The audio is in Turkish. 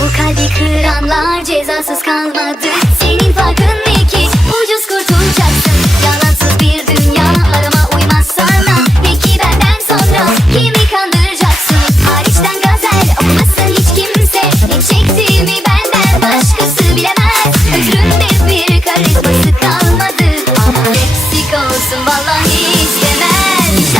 Bu kalbi kıranlar cezasız kalmadı.